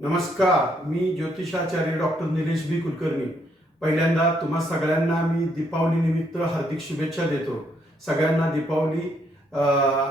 नमस्कार मी ज्योतिषाचार्य डॉक्टर निलेश बी कुलकर्णी. पहिल्यांदा तुम्हा सगळ्यांना मी दीपावली निमित्त हार्दिक शुभेच्छा देतो. सगळ्यांना दीपावली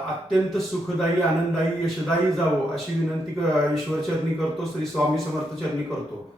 अत्यंत सुखदायी आनंददायी यशदायी जावो अशी विनंती ईश्वरचरणी करतो श्री स्वामी समर्थ चरणी करतो.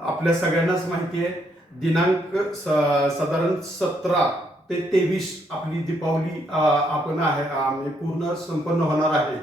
आपल्या सगळ्यांनाच माहिती आहे दिनांक स- साधारण सतरा ते तेवीस आपली दीपावली आपण आहे पूर्ण संपन्न होणार आहे.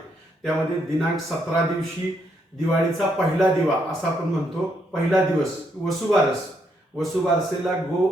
त्यामध्ये दिनांक सतरा दिवशी दिवाळीचा पहिला दिवा असा आपण म्हणतो पहिला दिवस वसुबारस. वसुबारसेला गो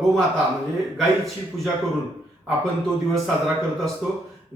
गोमाता म्हणजे गायीची पूजा करून आपण तो दिवस साजरा करत असतो.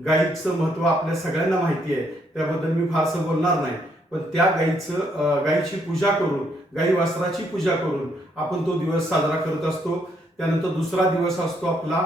गायीचं महत्त्व आपल्या सगळ्यांना माहिती आहे त्याबद्दल मी फारसं बोलणार नाही. पण त्या गायीचं गाईची गायीची पूजा करून गाई वस्त्राची पूजा करून आपण तो दिवस साजरा करत असतो. त्यानंतर दुसरा दिवस असतो आपला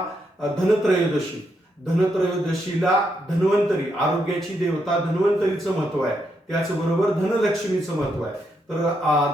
धनत्रयोदशी. धनत्रयोदशीला धन्वंतरी आरोग्याची देवता धन्वंतरीचं महत्त्व आहे. त्याचबरोबर धनलक्ष्मीचं महत्त्व आहे. तर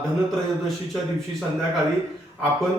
धनत्रयोदशीच्या दिवशी संध्याकाळी आपण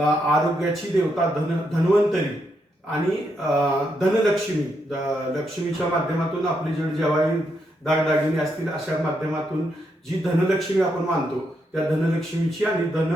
आरोग्याची देवता धन धन्वंतरी आणि धनलक्ष्मी लक्ष्मीच्या माध्यमातून आपली जड जेवाई दागदागिने असतील अशा माध्यमातून जी धनलक्ष्मी आपण मानतो त्या धनलक्ष्मीची आणि धन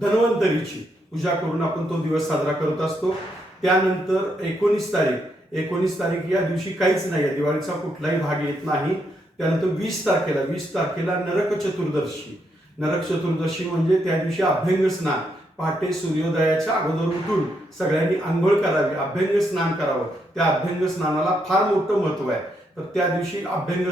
धन्वंतरीची पूजा करून आपण तो दिवस साजरा करत असतो. त्यानंतर एकोणीस तारीख एकोणीस तारीख या दिवशी काहीच नाही आहे. दिवाळीचा कुठलाही भाग येत नाही. त्यानंतर वीस तारखेला वीस तारखेला नरक चतुर्दशी. नरक चतुर्दशी म्हणजे त्या दिवशी अभ्यंग स्नान. पहाटे सूर्योदयाच्या अगोदर उठून सगळ्यांनी आंघोळ करावी अभ्यंग स्नान करावं. त्या अभ्यंग स्नानाला फार मोठं महत्त्व आहे. तर त्या दिवशी अभ्यंग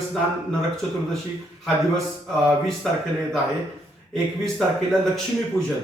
स्नान नरक चतुर्दशी हा दिवस वीस तारखेला येत आहे. एकवीस तारखेला लक्ष्मीपूजन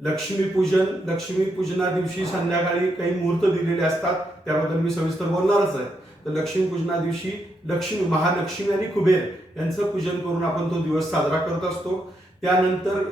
लक्ष्मीपूजन लक्ष्मीपूजना दिवशी संध्याकाळी काही मुहूर्त दिलेले असतात त्याबद्दल मी सविस्तर बोलणारच आहे. तर लक्ष्मीपूजना दिवशी लक्ष्मी महालक्ष्मी आणि कुबेर यांचं पूजन करून आपण तो दिवस साजरा करत असतो. त्यानंतर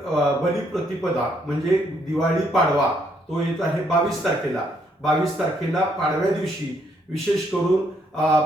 बलिप्रतिपदा म्हणजे दिवाळी पाडवा तो येत आहे बावीस तारखेला. बावीस तारखेला पाडव्या दिवशी विशेष करून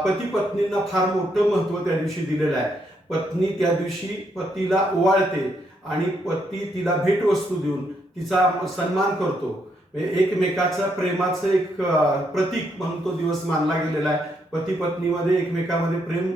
पती पत्नींना फार मोठं महत्त्व त्या दिवशी दिलेलं आहे. पत्नी त्या दिवशी पतीला ओवाळते आणि पती तिला भेटवस्तू देऊन तिचा सन्मान करतो. म्हणजे एकमेकाचा प्रेमाचं एक प्रतीक म्हणून तो दिवस मानला गेलेला आहे. पती पत्नीमध्ये एकमेकामध्ये प्रेम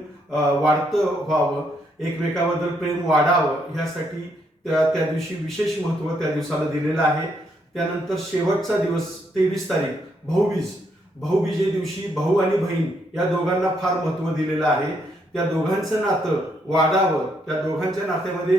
वाढतं व्हावं. एकमेकाबद्दल प्रेम वाढावं ह्यासाठी त्या त्या दिवशी विशेष महत्त्व त्या दिवसाला दिलेलं आहे. त्यानंतर शेवटचा दिवस तेवीस तारीख भाऊबीज. भाऊबीजे दिवशी भाऊ आणि बहीण या दोघांना फार महत्त्व दिलेलं आहे. त्या दोघांचं नातं वाढावं. त्या दोघांच्या नात्यामध्ये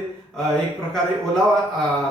एक प्रकारे ओलावा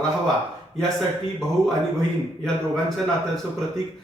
राहावा. यासाठी भाऊ आणि बहीण या दोघांच्या नात्याचं प्रतीक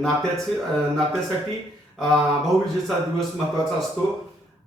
नात्याचे नात्यासाठी भाऊबीजेचा दिवस महत्त्वाचा असतो.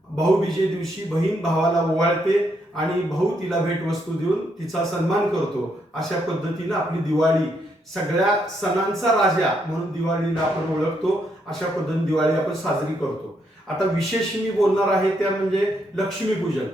भाऊबीजे दिवशी बहीण भावाला ओवाळते आणि भाऊ तिला भेटवस्तू देऊन तिचा सन्मान करतो. अशा पद्धतीनं आपली दिवाळी सगळ्या सणांचा राजा म्हणून दिवाळीला आपण ओळखतो. अशा पद्धतीने दिवाळी आपण साजरी करतो. आता विशेष मी बोलणार आहे त्या म्हणजे लक्ष्मीपूजन.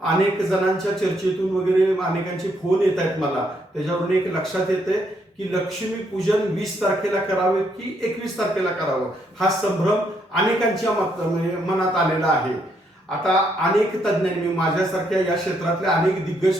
अनेक जणांच्या चर्चेतून वगैरे अनेकांचे फोन येत आहेत मला. त्याच्यावरून एक लक्षात येते की लक्ष्मी पूजन वीस तारखेला करावे की एकवीस तारखेला करावं? हा संभ्रम अनेकांच्या म्हणजे मनात आलेला आहे. आता अनेक तज्ज्ञांनी माझ्यासारख्या या क्षेत्रातल्या अनेक दिग्गज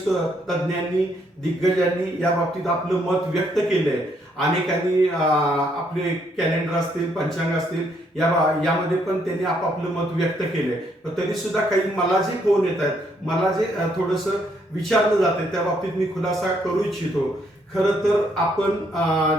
तज्ज्ञांनी दिग्गजांनी या बाबतीत आपलं मत व्यक्त केलंय. अनेकांनी आपले कॅलेंडर असतील पंचांग असतील या यामध्ये पण त्यांनी आपापलं मत व्यक्त केलंय. पण तरी सुद्धा काही मला जे फोन येत आहेत मला जे थोडंसं विचारलं जाते त्या बाबतीत मी खुलासा करू इच्छितो. खरं तर आपण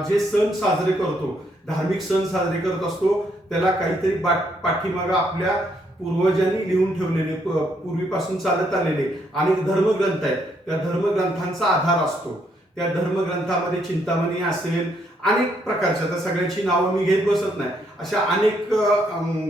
जे सण साजरे करतो धार्मिक सण साजरे करत असतो त्याला काहीतरी बाट पाठीमागं आपल्या पूर्वजांनी लिहून ठेवलेले पूर्वीपासून चालत आलेले अनेक धर्मग्रंथ आहेत. त्या धर्मग्रंथांचा आधार असतो. त्या धर्मग्रंथामध्ये चिंतामणी असेल अनेक प्रकारच्या त्या सगळ्यांची नावं मी घेत बसत नाही. अशा अनेक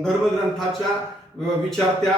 धर्मग्रंथाच्या विचार त्या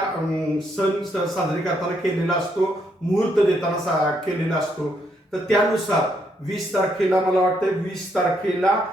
सण स- साजरे करताना केलेला असतो मुहूर्त देताना सा- केलेला असतो. तर त्यानुसार वीस तारखेला मला वाटतं वीस तारखेला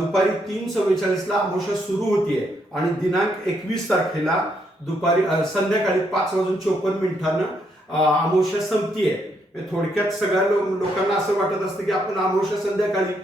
दुपारी तीन चव्वेचाळीसला अमावस्या सुरू होतीये. आणि दिनांक एकवीस तारखेला दुपारी संध्याकाळी पाच वाजून चोपन्न मिनिटानं अं, संपतीये. थोडक्यात सगळ्या लो- लोकांना असं वाटत असतं की आपण अमावस्या संध्याकाळी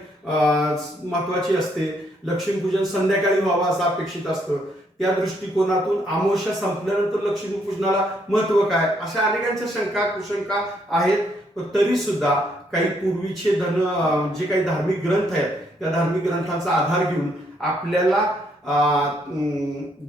महत्वाची असते. लक्ष्मीपूजन संध्याकाळी व्हावं असं अपेक्षित असतं. त्या दृष्टिकोनातून अमावस्या संपल्यानंतर लक्ष्मीपूजनाला महत्त्व काय? अशा अनेकांच्या शंका कुशंका आहेत. तरी सुद्धा काही पूर्वीचे धन जे काही धार्मिक ग्रंथ आहेत त्या धार्मिक ग्रंथांचा आधार घेऊन आपल्याला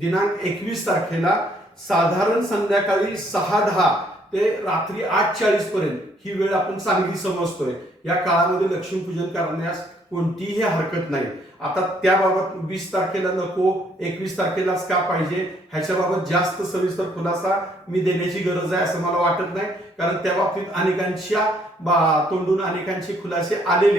दिनांक एकवीस तारखेला साधारण संध्याकाळी सहा दहा ते रात्री आठ चाळीस पर्यंत ही वेळ आपण चांगली समजतोय. या काळामध्ये लक्ष्मीपूजन करण्यास कोणतीही हरकत नाही. आता त्याबाबत वीस तारखेला नको एकवीस तारखेलाच का पाहिजे? ह्याच्याबाबत जास्त सविस्तर खुलासा मी देण्याची गरज आहे असं मला वाटत नाही. कारण त्या बाबतीत अनेकांच्या बा- तोंडून अनेकांचे खुलासे आलेले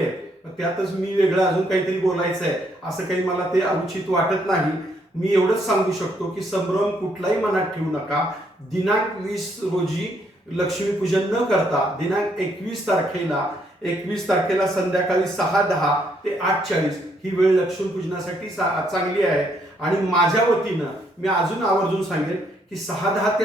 आहेत. त्यातच मी वेगळं अजून काहीतरी बोलायचं आहे असं काही मला ते अनुचित वाटत नाही. मी एवढंच सांगू शकतो की संभ्रम कुठलाही मनात ठेवू नका. दिनांक वीस रोजी लक्ष्मीपूजन न करता दिनांक एकवीस तारखेला एकवीस तारखेला संध्याकाळी सहा दहा ते आठ चाळीस ही वेळ लक्ष्मीपूजनासाठी चांगली आहे. आणि माझ्या वतीनं मी अजून आवर्जून सांगेन की सहा दहा ते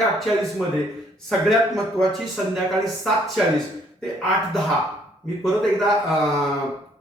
आठचाळीसमध्ये सगळ्यात महत्वाची संध्याकाळी सात चाळीस ते आठ दहा. मी परत एकदा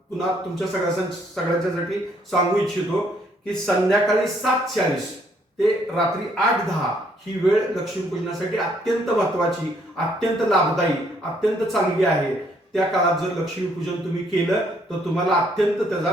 पुन्हा तुमच्या सगळ्या सगळ्यांच्यासाठी सांगू इच्छितो की संध्याकाळी सात चाळीस ते रात्री आठ दहा ही वेळ लक्ष्मीपूजनासाठी अत्यंत महत्वाची अत्यंत लाभदायी अत्यंत चांगली आहे. त्या काळात जर लक्ष्मीपूजन तुम्ही केलं तर तुम्हाला अत्यंत त्याचा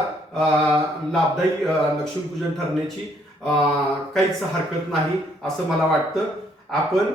लाभदायी लक्ष्मीपूजन ठरण्याची काहीच हरकत नाही असं मला वाटतं. आपण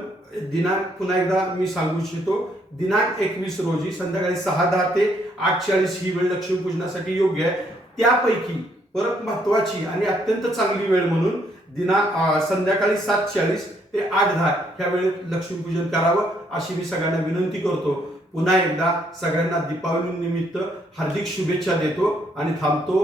दिनांक पुन्हा एकदा मी सांगू इच्छितो दिनांक एकवीस रोजी संध्याकाळी सहा दहा ते आठ चाळीस ही वेळ लक्ष्मीपूजनासाठी योग्य आहे. त्यापैकी परत महत्वाची आणि अत्यंत चांगली वेळ म्हणून दिना संध्याकाळी सात चाळीस ते आठ दहा ह्या वेळेत लक्ष्मीपूजन करावं अशी मी सगळ्यांना विनंती करतो. पुन्हा एकदा सगळ्यांना दीपावली निमित्त हार्दिक शुभेच्छा देतो आणि थांबतो.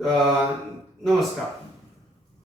नमस्कार.